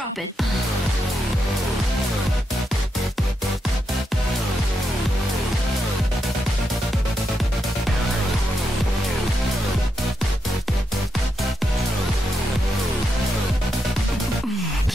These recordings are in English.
drop it.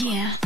yeah.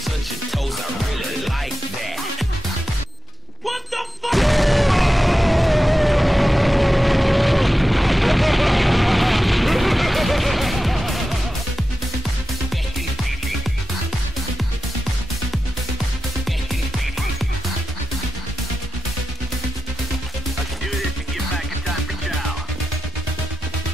touch your toes, I really like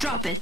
Drop it.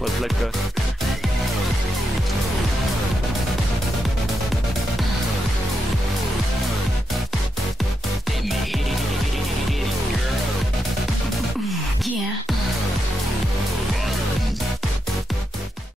Was lecker.